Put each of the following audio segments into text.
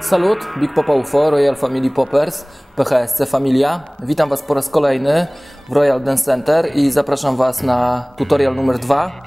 Salut, Big Pop UFO, Royal Family Poppers, PHSC Familia. Witam Was po raz kolejny w Royal Dance Center i zapraszam Was na tutorial numer dwa.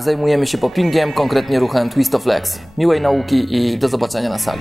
Zajmujemy się poppingiem, konkretnie ruchem Twist of Legs. Miłej nauki i do zobaczenia na sali.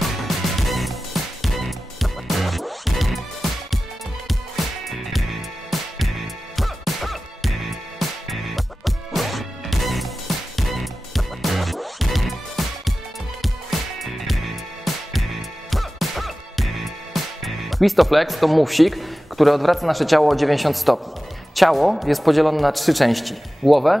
Twist of Legs to mówsik, który odwraca nasze ciało o 90 stopni. Ciało jest podzielone na trzy części: głowę,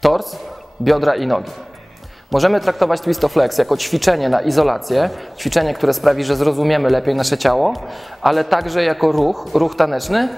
tors, biodra i nogi. Możemy traktować Twist of Legs jako ćwiczenie na izolację, ćwiczenie, które sprawi, że zrozumiemy lepiej nasze ciało, ale także jako ruch, ruch taneczny,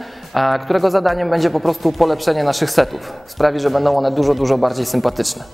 którego zadaniem będzie po prostu polepszenie naszych setów. Sprawi, że będą one dużo, dużo bardziej sympatyczne.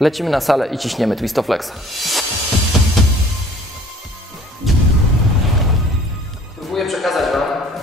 Lecimy na salę i ciśniemy Twist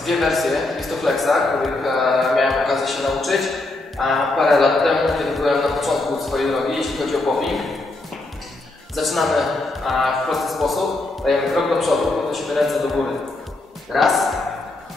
dwie wersje Twistoflexa, których e, miałem okazję się nauczyć a parę lat temu, kiedy byłem na początku swojej drogi, jeśli chodzi o popping. Zaczynamy w prosty sposób, dajemy krok do przodu, podnosimy ręce do góry. Raz,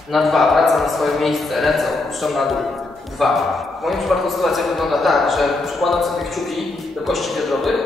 na dwa, wracam na swoje miejsce, ręce opuszczam na dół. Dwa. W moim przypadku sytuacja wygląda tak, że przykładam sobie kciuki do kości biodrowych,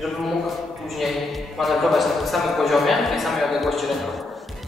żebym mógł później manewrować na tym samym poziomie, tej samej odległości ręką.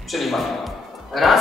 Czyli mam raz,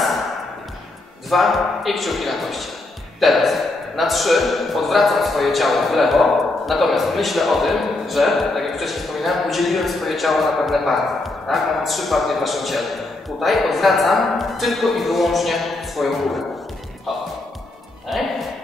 dwa i kciuki na kości. Teraz na trzy odwracam swoje ciało w lewo, natomiast myślę o tym, że, tak jak wcześniej wspominałem, udzieliłem swoje ciało na pewne partie. Tak? Mam trzy partie w naszym ciele. Tutaj odwracam tylko i wyłącznie swoją górę.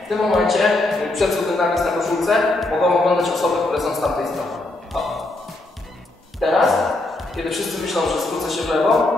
W tym momencie przed dynamizm na koszulce mogą oglądać osoby, które są z tamtej strony. O. Teraz, kiedy wszyscy myślą, że skrócę się w lewo,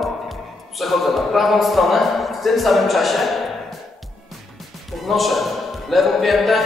Przechodzę na prawą stronę, w tym samym czasie podnoszę lewą piętę,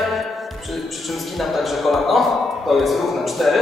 przy, przy czym skinam także kolano, to jest równe 4.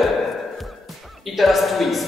I teraz twist.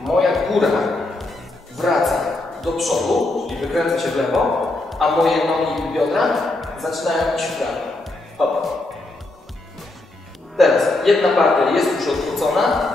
Moja góra wraca do przodu, czyli wykręcę się w lewo, a moje nogi i biodra zaczynają iść w prawo. Hop. Teraz jedna partia jest już odwrócona,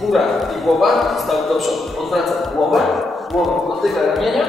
góra i głowa zostały do przodu. Odwracam głowę, głową dotyka ramienia,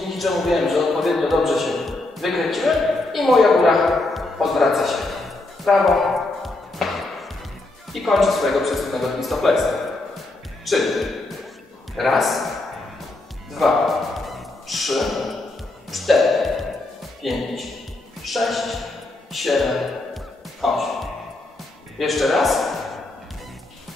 dzięki czemu wiem, że odpowiednio dobrze się wykręciłem i moja góra odwraca się w prawo i kończę swojego przesuniętego twistoplexa. Czyli raz, dwa, trzy, cztery, pięć, sześć, siedem, osiem. Jeszcze raz.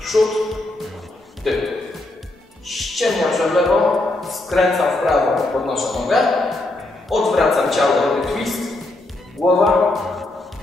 Przód, tył. Ściemniam się skręcam w prawo, podnoszę nogę, odwracam ciało, robię twist, głowa,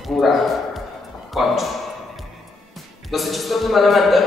góra, kończę. Dosyć istotnym elementem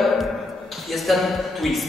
jest ten twist,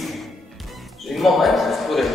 czyli moment, w którym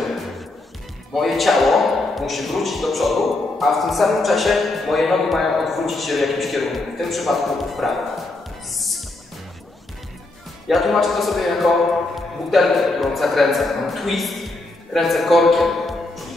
moje ciało musi wrócić do przodu, a w tym samym czasie moje nogi mają odwrócić się w jakimś kierunku, w tym przypadku w prawo. Ja tłumaczę to sobie jako butelkę, którą zakręcam, mam twist, kręcę korkiem,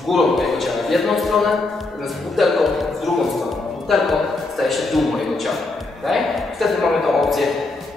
górą mojego ciała w jedną stronę, natomiast butelką w drugą stronę. Butelką staje się dół mojego ciała. Okay? Wtedy mamy tą opcję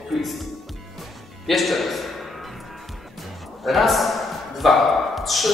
twist. Jeszcze raz. Raz, dwa, trzy,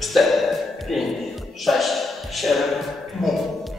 cztery, pięć, sześć, siedem, 8.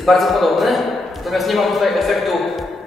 jest bardzo podobny, natomiast nie mam tutaj efektu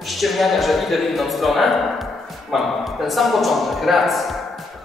ściemniania, że idę w inną stronę. Mam ten sam początek. Raz,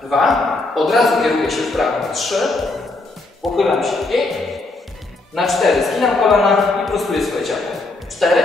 dwa, od razu kieruję się w prawo. Trzy, pochylam się i na cztery skinam kolana i prostuję swoje ciało. Cztery.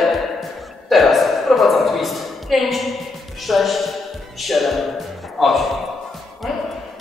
Teraz wprowadzam twist. Pięć, sześć, siedem, osiem.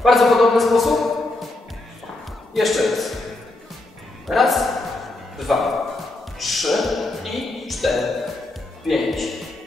Bardzo podobny sposób. Jeszcze raz. Raz, dwa, trzy i cztery, pięć,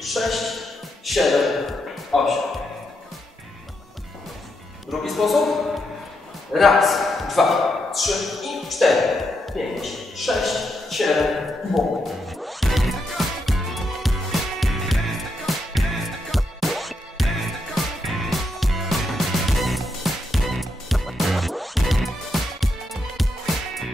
sześć, siedem, osiem. Drugi sposób. Raz, dwa, trzy i cztery, pięć, sześć, siedem, bum.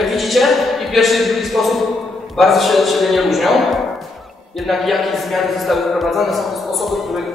Jak widzicie, i pierwszy i drugi sposób bardzo się od siebie nie różnią. Jednak jakieś zmiany zostały wprowadzone, są to sposoby, których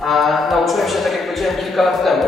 a, nauczyłem się, tak jak powiedziałem, kilka lat temu.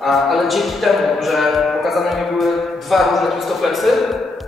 A, ale dzięki temu, że pokazane mi były dwa różne twistoflexy,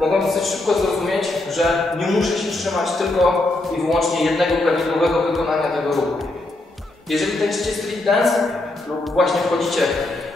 mogłem dosyć szybko zrozumieć, że nie muszę się trzymać tylko i wyłącznie jednego prawidłowego wykonania tego ruchu. Jeżeli tańczycie street dance lub właśnie wchodzicie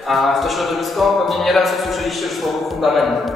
a, w to środowisko, pewnie nieraz usłyszeliście już słowo fundamenty.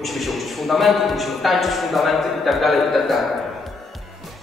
Musimy się uczyć fundamentów, musimy tańczyć fundamenty itd. itd.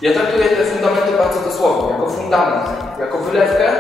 Ja traktuję te fundamenty bardzo dosłownie, jako fundament, jako wylewkę,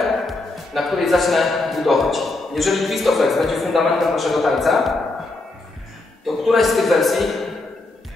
na której zacznę budować. Jeżeli twistoflex będzie fundamentem naszego tańca, to któraś z tych wersji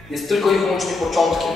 jest tylko i wyłącznie początkiem.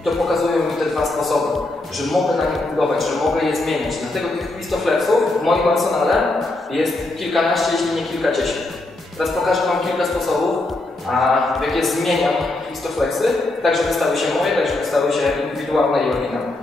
I to pokazują mi te dwa sposoby, że mogę na nich budować, że mogę je zmienić. Dlatego tych twistoflexów w moim arsenale jest kilkanaście, jeśli nie kilkadziesiąt. Teraz pokażę Wam kilka sposobów, a w jakie zmieniam twistoflexy, tak żeby stały się moje, tak żeby stały się indywidualne i oryginalne.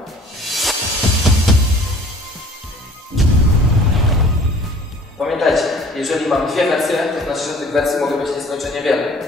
Pamiętajcie, jeżeli mam dwie wersje, to znaczy, że tych wersji mogę być nieskończenie wiele.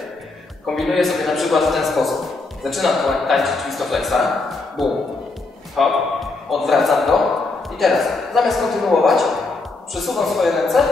Kombinuję sobie na przykład w ten sposób. Zaczynam tańczyć twistoflexa, bum, hop, odwracam go i teraz zamiast kontynuować, przesuwam swoje ręce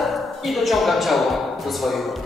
i dociągam ciało do swoich rąk.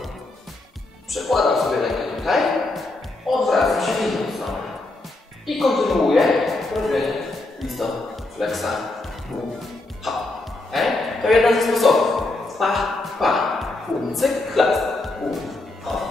Przekładam sobie rękę tutaj, odwracam się w inną stronę i kontynuuję robienie twistoflexa, bum, hop. Okay? To jeden ze sposobów. Pa, pa, bum, cyk, chlast, bum, hop,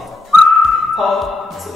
hop, cyk,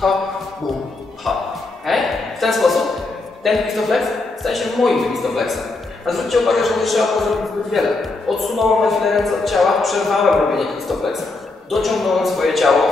hop, bum, hop. Okay? W ten sposób ten twistoflex staje się moim twistoflexem. A zwróćcie uwagę, że nie trzeba było zrobić zbyt wiele. Odsunąłem na chwilę ręce od ciała, przerwałem robienie twistoflexa. Dociągnąłem swoje ciało,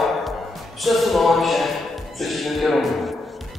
przesunąłem się w przeciwnym kierunku.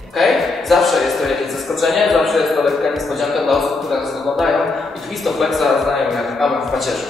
Ok? Zawsze jest to jakieś zaskoczenie, zawsze jest to lekka niespodzianka dla osób, które nas oglądają i twistoflexa znają jak amen w pacierzu.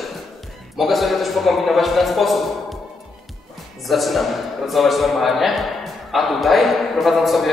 Mogę sobie też pokombinować w ten sposób. Zaczynam pracować normalnie, a tutaj prowadzę sobie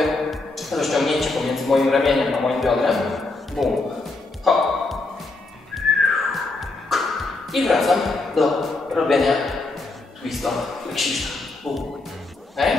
rozciągnięcie pomiędzy moim ramieniem a moim biodrem. Bum. I wracam do robienia twista. Bum. Okay?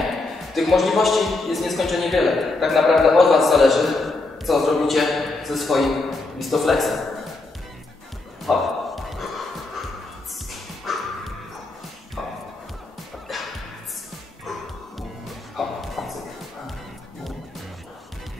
Tych możliwości jest nieskończenie wiele. Tak naprawdę od Was zależy, co zrobicie ze swoim listoflexem. Hop.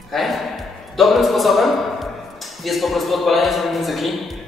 Okay? Dobrym sposobem jest po prostu odpalenie sobie muzyki,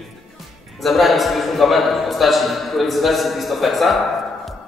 zabranie sobie fundamentów w postaci którejś z Christoflexa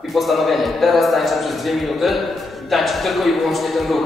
i postanowienie, teraz tańczę przez dwie minuty i tańczę tylko i wyłącznie ten ruch.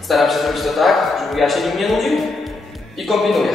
Staram się zrobić to tak, żeby ja się nim nie nudził i kombinuję.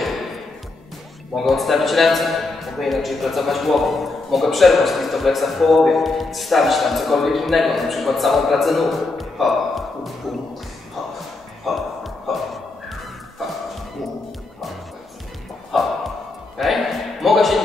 Mogę odstawić ręce, mogę inaczej pracować głową, mogę przerwać Christoflexa w połowie, wstawić tam cokolwiek innego, na przykład całą pracę nóg. Hop, hop, hop,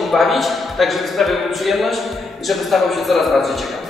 bawić, tak żeby sprawiał mi przyjemność i żeby stawał się coraz bardziej ciekawy.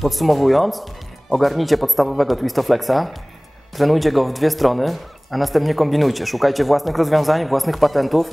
Podsumowując, ogarnijcie podstawowego twistoflexa, trenujcie go w dwie strony, a następnie kombinujcie. Szukajcie własnych rozwiązań, własnych patentów,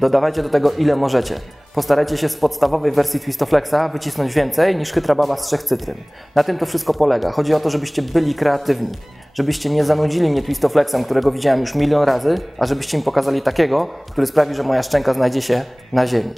dodawajcie do tego ile możecie. Postarajcie się z podstawowej wersji twistoflexa wycisnąć więcej niż chytra baba z trzech cytryn. Na tym to wszystko polega. Chodzi o to, żebyście byli kreatywni. Żebyście nie zanudzili mnie twistoflexem, którego widziałem już milion razy, a żebyście mi pokazali takiego, który sprawi, że moja szczęka znajdzie się na ziemi.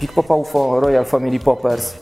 Pik Popa UFO, Royal Family Poppers,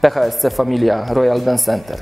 PHSC Familia, Royal Dance Center.